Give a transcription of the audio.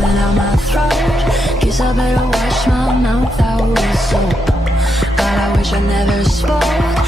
Coming out my throat. Guess I better wash my mouth out with soap. God, I wish I never spoke.